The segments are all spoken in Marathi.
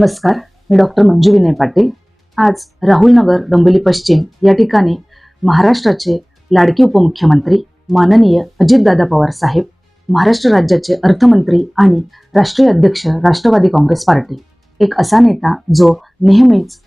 नमस्कार मी डॉक्टर मंजू विनय पाटील. आज राहुलनगर डोंबिवली पश्चिम या ठिकाणी महाराष्ट्राचे लाडके उपमुख्यमंत्री माननीय अजितदादा पवार साहेब महाराष्ट्र राज्याचे अर्थमंत्री आणि राष्ट्रीय अध्यक्ष राष्ट्रवादी काँग्रेस पार्टी. एक असा नेता जो नेहमीच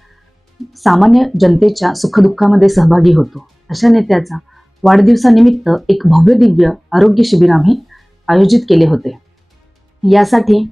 सामान्य जनतेच्या सुखदुःखामध्ये सहभागी होतो. अशा नेत्याचा वाढदिवसानिमित्त एक भव्य दिव्य आरोग्य शिबिर आम्ही आयोजित केले होते. यासाठी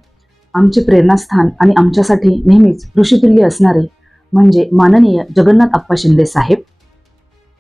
आमचे प्रेरणास्थान आणि आमच्यासाठी नेहमीच ऋषितुल्य असणारे म्हणजे माननीय जगन्नाथ अप्पा शिंदे साहेब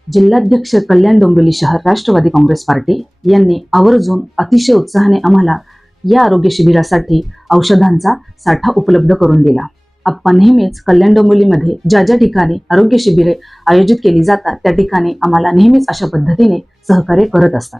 जिल्हाध्यक्ष कल्याण डोंबिवली शहर राष्ट्रवादी काँग्रेस पार्टी यांनी आवर्जून अतिशय उत्साहाने आम्हाला या आरोग्य शिबिरासाठी औषधांचा साठा उपलब्ध करून दिला. आप्पा नेहमीच कल्याण डोंबिवलीमध्ये ज्या ज्या ठिकाणी आरोग्य शिबिरे आयोजित केली जातात त्या ठिकाणी आम्हाला नेहमीच अशा पद्धतीने सहकार्य करत असतात.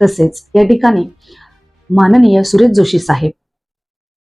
तसेच या ठिकाणी माननीय सुरेश जोशी साहेब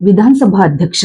विधानसभा अध्यक्ष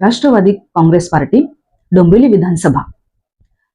राष्ट्रवादी काँग्रेस पार्टी डोंबिवली विधानसभा.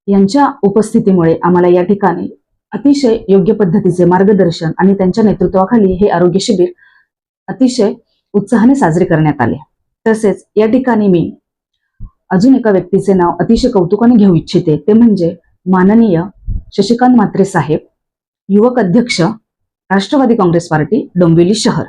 यांच्या उपस्थितीमुळे आम्हाला या ठिकाणी अतिशय योग्य पद्धतीचे मार्गदर्शन आणि त्यांच्या नेतृत्वाखाली हे आरोग्य शिबिर अतिशय उत्साहाने साजरे करण्यात आले. तसेच या ठिकाणी मी अजून एका व्यक्तीचे नाव अतिशय कौतुकाने घेऊ इच्छिते. ते म्हणजे माननीय शशिकांत म्हात्रे साहेब युवक अध्यक्ष राष्ट्रवादी काँग्रेस पार्टी डोंबिवली शहर.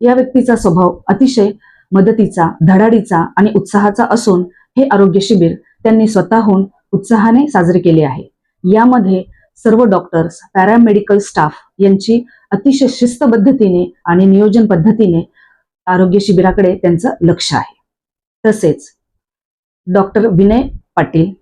या व्यक्तीचा स्वभाव अतिशय मदतीचा धडाडीचा आणि उत्साहाचा असून हे आरोग्य शिबिर त्यांनी स्वतःहून उत्साहाने साजरे केले आहे. यामध्ये सर्व डॉक्टर्स पॅरामेडिकल स्टाफ यांची अतिशय शिस्त पद्धतीने आणि नियोजन पद्धतीने आरोग्य शिबिराकडे त्यांचं लक्ष आहे. तसेच डॉक्टर विनय पाटील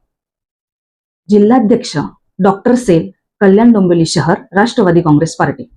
जिल्हाध्यक्ष डॉक्टर सेल कल्याण डोंबिवली शहर राष्ट्रवादी काँग्रेस पार्टी.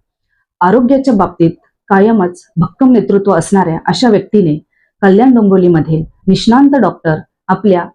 आरोग्याच्या बाबतीत कायमच भक्कम नेतृत्व असणाऱ्या अशा व्यक्तीने कल्याण डोंबिवलीमधील निष्णांत डॉक्टर आपल्या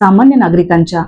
सामान्य नागरिकांच्या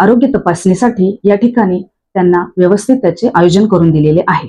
आरोग्य तपासणीसाठी या ठिकाणी त्यांना व्यवस्थित त्याचे आयोजन करून दिलेले आहे.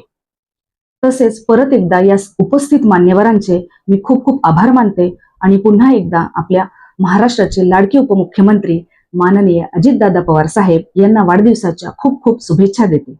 तसेच परत एकदा या उपस्थित मान्यवरांचे मी खूप खूप आभार मानते आणि पुन्हा एकदा आपल्या महाराष्ट्राचे लाडके उपमुख्यमंत्री माननीय अजितदादा पवार साहेब यांना वाढदिवसाच्या खूप खूप शुभेच्छा देते.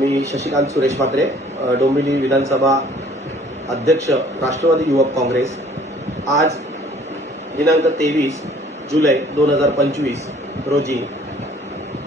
मी शशिकांत सुरेश म्हात्रे डोंबिवली विधानसभा अध्यक्ष राष्ट्रवादी युवक काँग्रेस. आज दिनांक तेवीस जुलै दोन हजार पंचवीस रोजी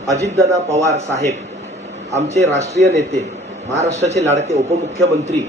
अजितदादा पवार साहेब आमचे राष्ट्रीय नेते महाराष्ट्राचे लाडके उपमुख्यमंत्री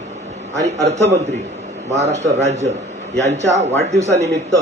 आणि अर्थमंत्री महाराष्ट्र राज्य यांच्या वाढदिवसानिमित्त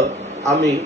आम्ही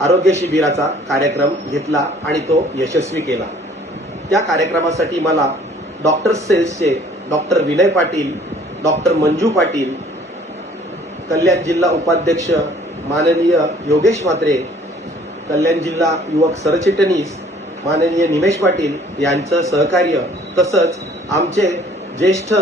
आरोग्य शिबिराचा कार्यक्रम घेतला आणि तो यशस्वी केला. त्या कार्यक्रमासाठी मला डॉक्टर सेल्सचे डॉक्टर विनय पाटील डॉक्टर मंजू पाटील कल्याण जिल्हा उपाध्यक्ष माननीय योगेश म्हात्रे कल्याण जिल्हा युवक सरचिटणीस माननीय निमेश पाटील यांचं सहकार्य तसंच आमचे ज्येष्ठ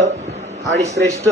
आणि श्रेष्ठ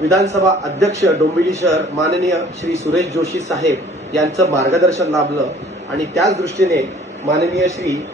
विधानसभा अध्यक्ष डोंबिवली शहर माननीय श्री सुरेश जोशी साहेब यांचं मार्गदर्शन लाभलं. आणि त्याच दृष्टीने माननीय श्री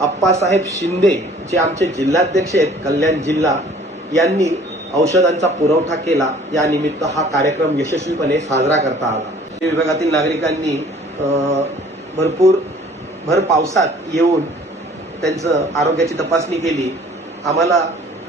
अप्पासाहेब शिंदे जे आमचे जिल्हाध्यक्ष आहेत कल्याण जिल्हा यांनी औषधांचा पुरवठा केला. या निमित्त हा कार्यक्रम यशस्वीपणे साजरा करता आला. विभागातील नागरिकांनी भरपूर भर पावसात येऊन त्यांचं आरोग्याची तपासणी केली. आम्हाला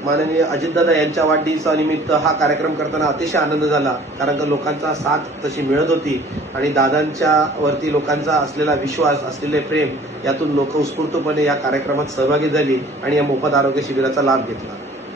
माननीय अजितदादा यांच्या वाढदिवसानिमित्त हा कार्यक्रम करताना अतिशय आनंद झाला कारण का लोकांचा साथ तशी मिळत होती आणि दादांच्या वरती लोकांचा असलेला विश्वास असलेले प्रेम यातून लोक उत्स्फूर्तपणे या कार्यक्रमात सहभागी झाली आणि या मोफत आरोग्य शिबिराचा लाभ घेतला.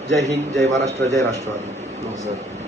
जय हिंद जय महाराष्ट्र जय राष्ट्रवादी. नमस्कार.